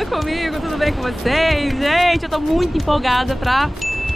fala comigo, tudo bem com vocês? Gente, eu tô muito empolgada pra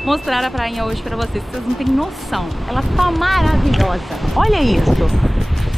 mostrar a prainha hoje pra vocês, vocês não têm noção. Ela tá maravilhosa, olha isso.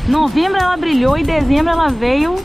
Novembro ela brilhou e dezembro ela veio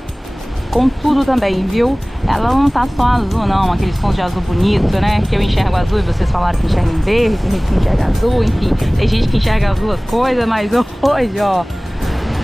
com tudo também, viu? Ela não tá só azul não, aqueles tons de azul bonito, né? Que eu enxergo azul e vocês falaram que enxerga em verde, tem gente que enxerga azul, enfim. Tem gente que enxerga as duas coisas, mas hoje, ó,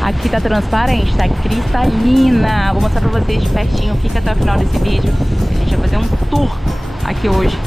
aqui tá transparente, tá cristalina. Vou mostrar pra vocês de pertinho, fica até o final desse vídeo. A gente vai fazer um tour aqui hoje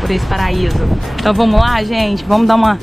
por esse paraíso. Então vamos lá, gente? Vamos dar uma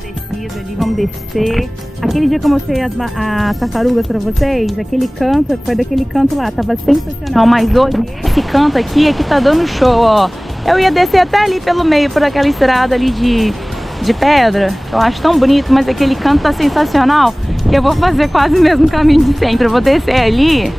descida ali, vamos descer. Aquele dia que eu mostrei as, as tartarugas pra vocês, aquele canto, foi daquele canto lá, tava sensacional. Mas hoje, esse canto aqui é que tá dando show, ó. Eu ia descer até ali pelo meio, por aquela estrada ali de, de pedra. Eu acho tão bonito, mas aquele canto tá sensacional. Que eu vou fazer quase o mesmo caminho de sempre. Eu vou descer ali.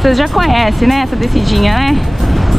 Vocês já conhecem, né? Essa descidinha, né?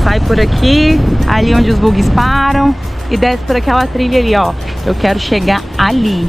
sai por aqui, ali onde os bugs param e desce por aquela trilha ali, ó. Eu quero chegar ali.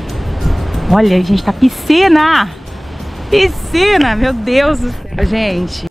Olha, gente, tá piscina! Piscina, meu Deus do céu, gente.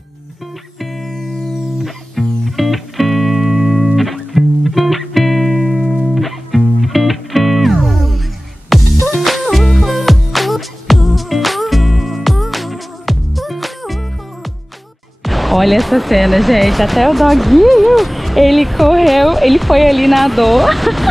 Olha essa cena, gente. Até o doguinho, ele correu, ele foi ali, nadou.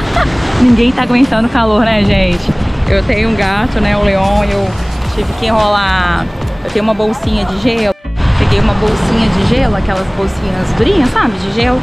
Ninguém tá aguentando calor, né, gente? Eu tenho um gato, né, o Leon, eu tive que enrolar... Eu tenho uma bolsinha de gelo. Peguei uma bolsinha de gelo, aquelas bolsinhas durinhas, sabe, de gelo.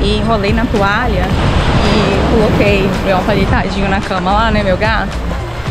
E enrolei na toalha e coloquei o Leon tá deitadinho na cama lá, né, meu gato.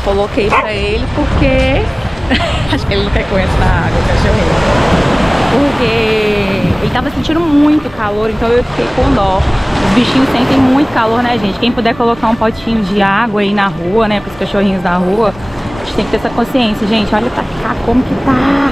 Coloquei pra ele porque... Acho que ele não quer correr na água, o cachorrinho porque ele tava sentindo muito calor, então eu fiquei com dó. Os bichinhos sentem muito calor, né, gente? Quem puder colocar um potinho de água aí na rua, né, pros cachorrinhos da rua, a gente tem que ter essa consciência, gente. Olha pra cá como que tá.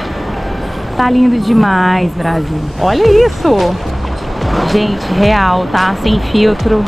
Tá lindo demais, Brasil. Olha isso. Gente, real, tá? Sem filtro,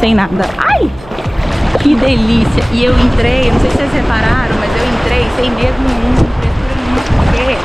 sem nada. Ai! Que delícia! E eu entrei, não sei se vocês repararam, mas eu entrei sem medo nenhum, sem porque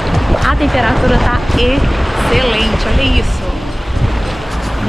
a temperatura tá excelente, olha isso.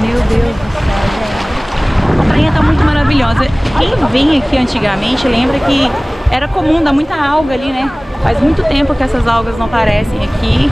Meu Deus do céu. A praia tá muito maravilhosa. Quem vem aqui antigamente lembra que era comum dar muita alga ali, né? Faz muito tempo que essas algas não aparecem aqui.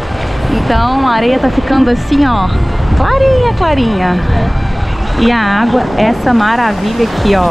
Então a areia tá ficando assim, ó, clarinha, clarinha. E a água, essa maravilha aqui, ó.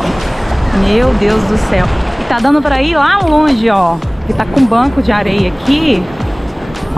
Meu Deus do céu. E tá dando pra ir lá longe, ó. Que tá com um banco de areia aqui.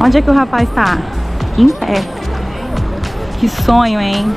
Onde é que o rapaz tá? Em pé. Que sonho, hein?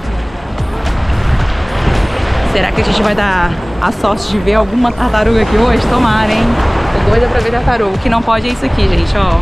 Será que a gente vai dar a sorte de ver alguma tartaruga aqui hoje? Tomara, hein? Tô doida pra ver tartaruga. O que não pode é isso aqui, gente, ó.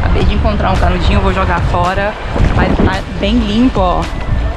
Acabei de encontrar um canudinho, vou jogar fora. Mas tá bem limpo, ó.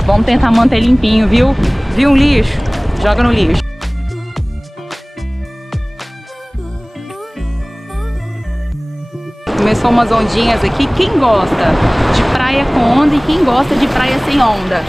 Vamos tentar manter limpinho, viu? Viu um lixo? Joga no lixo. Começou umas ondinhas aqui. Quem gosta de praia com onda e quem gosta de praia sem onda?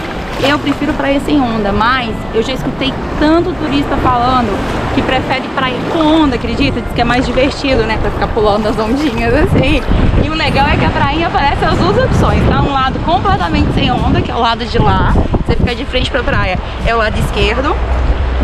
Eu prefiro praia sem onda, mas eu já escutei tanto turista falando que prefere praia com onda, acredita? Diz que é mais divertido, né? Pra ficar pulando as ondinhas assim. E o legal é que a prainha oferece as duas opções, tá? Um lado completamente sem onda, que é o lado de lá. Você fica de frente pra praia, é o lado esquerdo.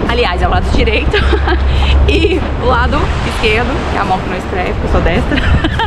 Aliás, é o lado direito. e o lado esquerdo, que é a mão que não escreve, porque eu sou destra.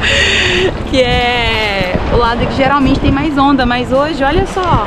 que é o lado que geralmente tem mais onda, mas hoje, olha só,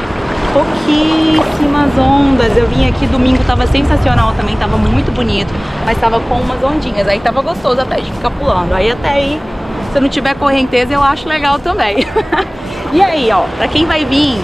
pouquíssimas ondas. Eu vim aqui domingo, tava sensacional também, tava muito bonito, mas tava com umas ondinhas, aí tava gostoso até de ficar pulando. Aí até aí, se não tiver correnteza, eu acho legal também. e aí, ó, pra quem vai vir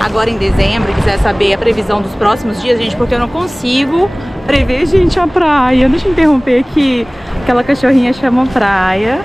agora em dezembro e quiser saber a previsão dos próximos dias, gente, porque eu não consigo prever, gente, a praia. Deixa eu interromper aqui. Aquela cachorrinha chama praia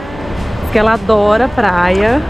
que ela adora praia.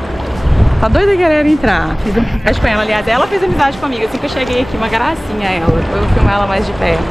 Tá doida querendo entrar. Fiz amizade com ela, aliás, ela fez amizade comigo assim que eu cheguei aqui, uma gracinha ela. Depois eu filmar ela mais de perto.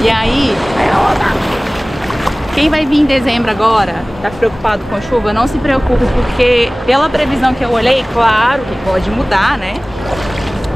E aí, quem vai vir em dezembro agora, tá preocupado com chuva, não se preocupe, porque pela previsão que eu olhei, claro que pode mudar, né?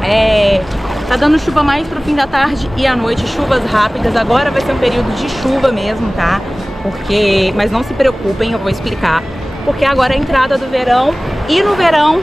É, tá dando chuva mais pro fim da tarde e à noite, chuvas rápidas. Agora vai ser um período de chuva mesmo, tá? Porque, mas não se preocupem, eu vou explicar porque agora é a entrada do verão e no verão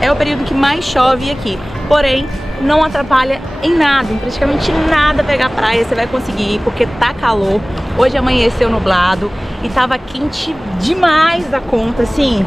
é o período que mais chove aqui. Porém, não atrapalha em nada, em praticamente nada pegar praia, você vai conseguir, porque tá calor. Hoje amanheceu nublado e tava quente demais da conta, assim,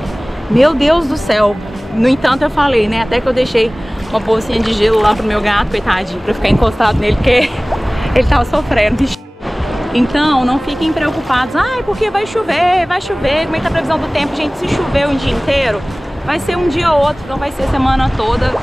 meu Deus do céu. No entanto, eu falei, né, até que eu deixei uma bolsinha de gelo lá pro meu gato, coitadinho, pra ficar encostado nele, porque ele tava sofrendo. Então, não fiquem preocupados, ai, porque vai chover, vai chover, como é que tá a previsão do tempo? Gente, se chover um dia inteiro, vai ser um dia ou outro, não vai ser a semana toda.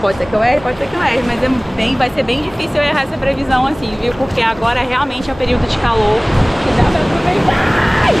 Pode ser que eu erre, pode ser que eu erre, mas é bem, vai ser bem difícil eu errar essa previsão assim, viu? Porque agora realmente é o período de calor que dá pra aproveitar. Ai,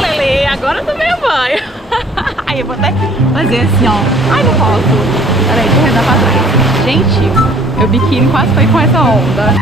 Lele? Agora eu tomei banho. Aí eu vou até fazer assim, ó. Ai, não posso. Peraí, deixa eu redar pra trás. Gente, meu biquíni quase foi com essa onda.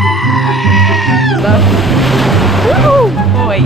Uhul! Foi.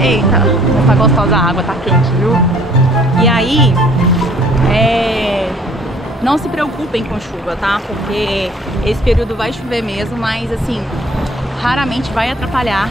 Eita, tá gostosa a água, tá quente, viu? E aí, é... Não se preocupem com chuva, tá? Porque esse período vai chover mesmo, mas assim, raramente vai atrapalhar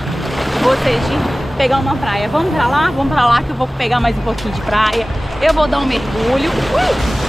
vocês de pegar uma praia. Vamos pra lá? Vamos pra lá que eu vou pegar mais um pouquinho de praia. Eu vou dar um mergulho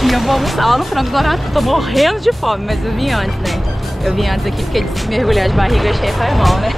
e eu vou almoçar lá no frango dourado. Tô morrendo de fome, mas eu vim antes, né? Eu vim antes aqui porque disse que mergulhar de barriga cheia faz mal, né?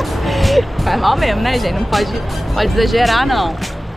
faz mal mesmo, né, gente? Não pode, pode exagerar, não.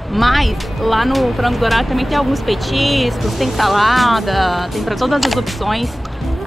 Mas lá no frango dourado também tem alguns petiscos, tem salada, tem para todas as opções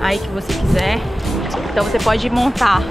aí que você quiser. Então você pode montar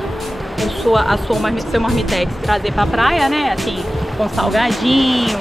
a sua, a sua seu marmitex trazer pra praia, né? Assim, com salgadinhos,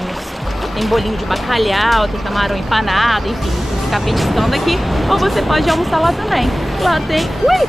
tem bolinho de bacalhau, tem camarão empanado, enfim, ficar petiscando aqui. Ou você pode almoçar lá também. Lá tem, ui,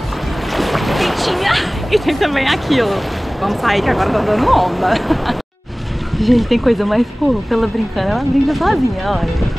quentinha e tem também aquilo. Vamos sair que agora tá dando onda. Gente, tem coisa mais fofa. Ela brincando, ela brinca sozinha, olha.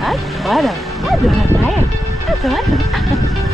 Adora, adora praia, adora.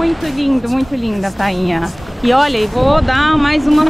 muito lindo, muito linda a. E olha, vou dar mais uma,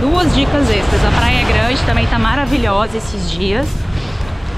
duas dicas extras. A Praia Grande também tá maravilhosa esses dias.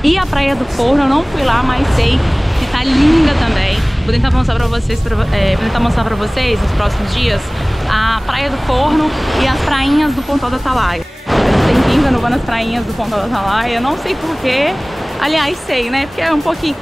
E a Praia do Forno, eu não fui lá, mas sei que tá linda também. Vou tentar mostrar pra vocês, pra, é, vou tentar mostrar pra vocês nos próximos dias a Praia do Forno e as prainhas do Pontal da Atalaia. Tem pinga no nas prainhas do Pontal da Atalaia, eu não sei porquê. Aliás, sei, né? Porque é um pouquinho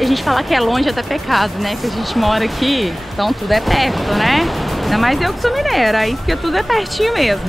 a gente falar que é longe é até pecado, né? Que a gente mora aqui, então tudo é perto, né? Ainda mais eu que sou mineira, aí porque tudo é pertinho mesmo.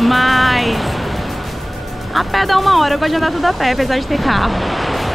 Mas a pé dá uma hora, eu gosto de andar tudo a pé, apesar de ter carro.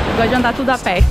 Eu gosto de andar tudo a pé.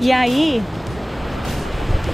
E aí,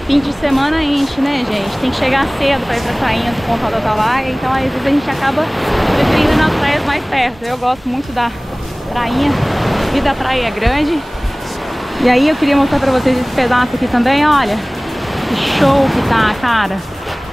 fim de semana enche, né, gente? Tem que chegar cedo pra ir pra prainha do Pontal da Atalaia, então às vezes a gente acaba preferindo nas praias mais perto. Eu gosto muito da prainha e da praia grande. E aí eu queria mostrar pra vocês esse pedaço aqui também, olha. Que show que tá, cara.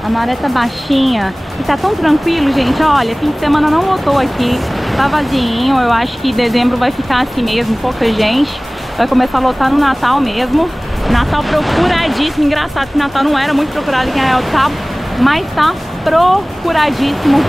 A maré tá baixinha. E tá tão tranquilo, gente. Olha, fim de semana não lotou aqui. Tá vazio. Eu acho que dezembro vai ficar assim mesmo, pouca gente. Vai começar a lotar no Natal mesmo. Natal procuradíssimo. Engraçado que Natal não era muito procurado aqui em Arraial do Cabo. Mas tá procuradíssimo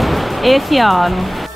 esse ano.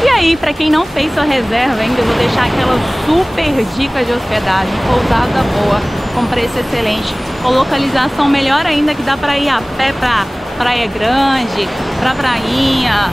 E aí, para quem não fez sua reserva ainda, eu vou deixar aquela super dica de hospedagem, pousada boa, com preço excelente, com localização melhor ainda, que dá para ir a pé para Praia Grande, para Prainha,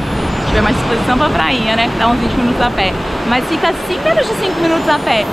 tiver mais disposição para Prainha, né, dá uns 20 minutos a pé, mas fica assim, menos de 5 minutos a pé,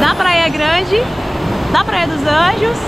da Praia Grande, da Praia dos Anjos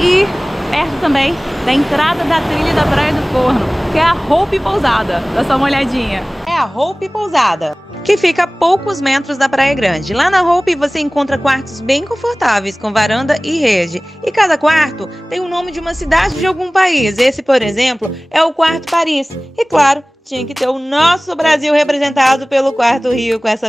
e perto também da entrada da trilha da Praia do Forno, que é a Hope Pousada. Dá só uma olhadinha é a Hope Pousada, que fica a poucos metros da Praia Grande. Lá na Hope você encontra quartos bem confortáveis, com varanda e rede. E cada quarto tem o nome de uma cidade de algum país. Esse, por exemplo, é o Quarto Paris. E claro, tinha que ter o nosso Brasil representado pelo Quarto Rio, com essa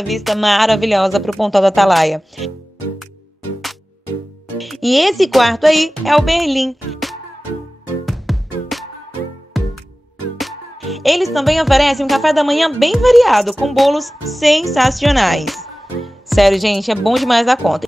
vista maravilhosa para o Pontal da Atalaia. E esse quarto aí é o Berlim. Eles também oferecem um café da manhã bem variado, com bolos sensacionais. Sério, gente, é bom demais a conta.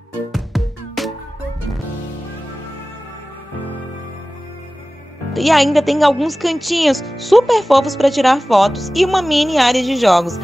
e ainda tem alguns cantinhos super fofos para tirar fotos e uma mini área de jogos.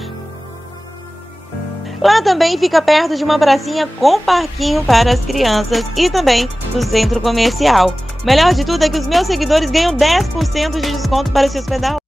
Lá também fica perto de uma pracinha com parquinho para as crianças e também do centro comercial. Melhor de tudo é que os meus seguidores ganham 10% de desconto para se hospedar.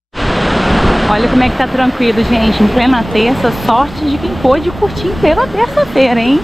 Olha como é que tá tranquilo, gente. Em plena terça, sorte de quem pôde curtir em plena terça-feira, hein?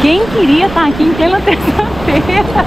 Quem queria estar aqui em plena terça-feira?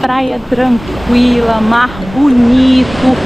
Praia tranquila, mar bonito,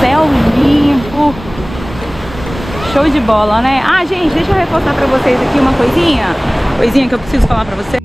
céu limpo. Show de bola, né? Ah, gente, deixa eu reforçar pra vocês aqui uma coisinha. Coisinha que eu preciso falar pra vocês.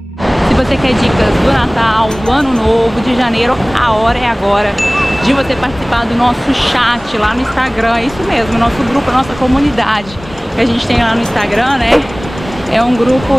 Se você quer dicas do Natal, do Ano Novo, de janeiro, a hora é agora de você participar do nosso chat lá no Instagram. É isso mesmo, nosso grupo, nossa comunidade que a gente tem lá no Instagram, né? É um grupo,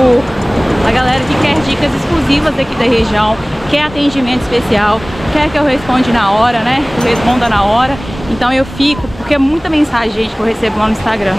a galera que quer dicas exclusivas aqui da região, quer atendimento especial, quer que eu responda na hora, né? responda na hora. Então eu fico, porque é muita mensagem, gente, que eu recebo lá no Instagram.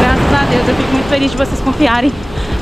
Graças a Deus, eu fico muito feliz de vocês confiarem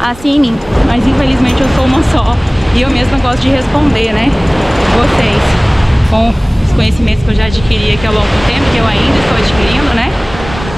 assim em mim. Mas infelizmente eu sou uma só e eu mesma gosto de responder, né? Vocês, com os conhecimentos que eu já adquiri aqui ao longo do tempo, que eu ainda estou adquirindo, né?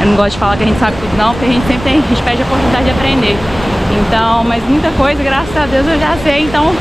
Eu não gosto de falar que a gente sabe tudo não, porque a gente sempre tem, a gente pede a oportunidade de aprender. Então, mas muita coisa, graças a Deus, eu já sei, então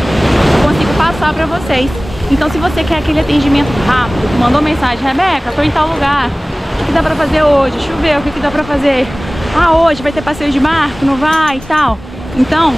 consigo passar pra vocês. Então, se você quer aquele atendimento rápido, mandou mensagem, Rebeca, tô em tal lugar, o que, que dá pra fazer hoje? Choveu, o que, que dá pra fazer? Ah, hoje vai ter passeio de barco, não vai e tal. Então,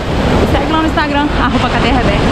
segue lá no Instagram, arroba cadê Rebeca.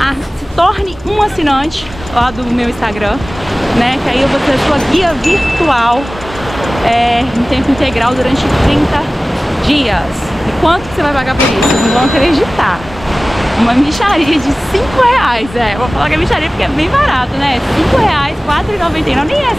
Ah, torne um assinante lá do meu Instagram, né? Que aí eu vou ser sua guia virtual é, em tempo integral durante 30 dias. E quanto que você vai pagar por isso? Vocês não vão acreditar. Uma micharia de 5 reais, é. Vou falar que é micharia porque é bem barato, né? 5 reais, 4,99, nem é 5.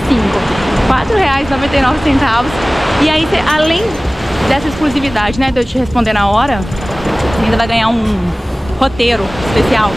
4 reais 99 centavos. E aí, você, além dessa exclusividade, né, de eu te responder na hora, ainda vai ganhar um roteiro especial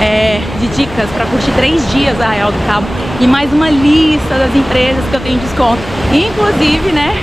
é, de dicas para curtir três dias a Real do Cabo e mais uma lista das empresas que eu tenho desconto. Inclusive, né,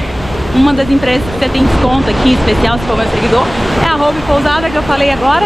uma das empresas que você tem desconto aqui, especial, se for meu seguidor, é a Hobby Pousada, que eu falei agora,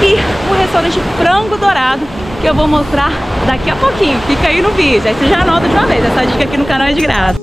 e o restaurante Frango Dourado, que eu vou mostrar daqui a pouquinho. Fica aí no vídeo, aí você já anota de uma vez, essa dica aqui no canal é de graça.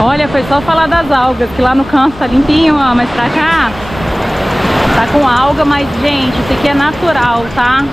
Olha, foi só falar das algas, que lá no canto tá limpinho, ó, mas pra cá tá com alga, mas gente, isso aqui é natural, tá?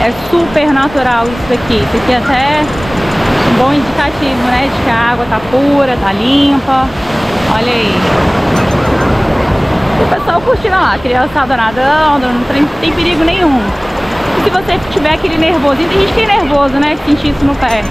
É super natural isso aqui. Isso aqui é até um bom indicativo, né? De que a água tá pura, tá limpa. Olha aí. O pessoal curtindo lá, criançada nadando, não tem, tem perigo nenhum. E se você tiver aquele nervosinho, tem gente que é nervoso, né? Que sentir isso no pé.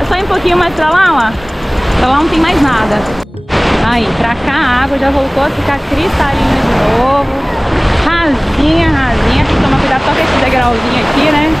É só ir um pouquinho mais pra lá, ó. Pra lá não tem mais nada. Aí, pra cá a água já voltou a ficar cristalina de novo rasinha, que tomar cuidado só com esse degrauzinho aqui, né?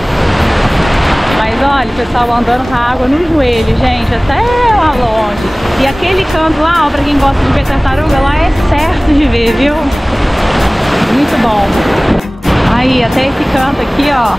Mas olha, pessoal andando com a água no joelho, gente, até lá longe. E aquele canto lá, ó, pra quem gosta de ver tartaruga, lá é certo de ver, viu? Muito bom. Aí, até esse canto aqui, ó,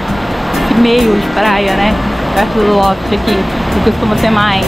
meio de praia, né? Perto do loft aqui, que costuma ser mais,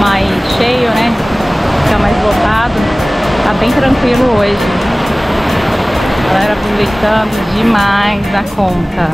mais cheio, né? Fica mais lotado. Tá bem tranquilo hoje. Galera aproveitando demais a conta.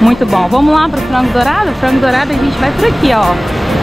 Muito bom. Vamos lá pro frango dourado? O frango dourado a gente vai por aqui, ó.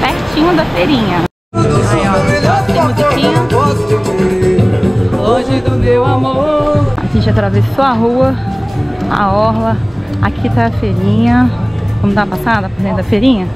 Pertinho da feirinha. Aí, ó. Tem musiquinha. Longe do meu amor. A gente atravessou a rua, a orla. Aqui tá a feirinha. Vamos dar uma passada por dentro da feirinha?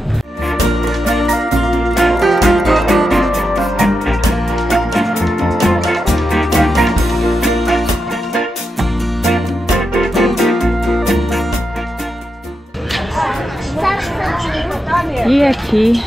E aqui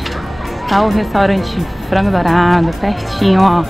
tá o restaurante Frango Dourado, pertinho, ó,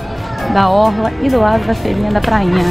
da orla e do lado da feirinha da prainha.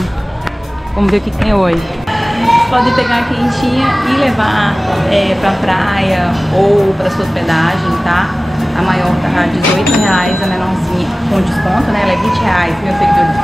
Vamos ver o que tem hoje. Vocês podem pegar a quentinha e levar é, pra praia ou pra sua hospedagem, tá? A maior tá 18 reais, a menorzinha com desconto, né? Ela é 20 reais. Meus seguidores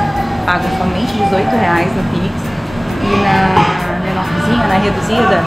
pagam somente 18 reais no Pix. E na na reduzida,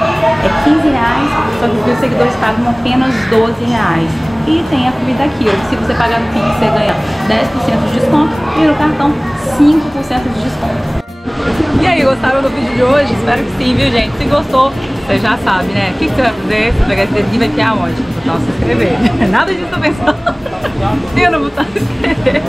é 15 reais, só que os seguidores pagam apenas 12 reais. E tem a comida aqui, se você pagar no Pix, você ganha 10% de desconto e no cartão 5% de desconto. E aí, gostaram do vídeo de hoje? Espero que sim, viu, gente? Se gostou, você já sabe, né? O que, que você vai fazer? Vai pegar esse dedinho vai enfiar onde? No botão se inscrever. Nada disso tô pensando. E no botão se inscrever.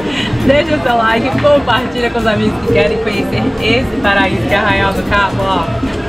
Deixa o seu like, compartilha com os amigos que querem conhecer esse paraíso que é Arraial do Cabo, ó.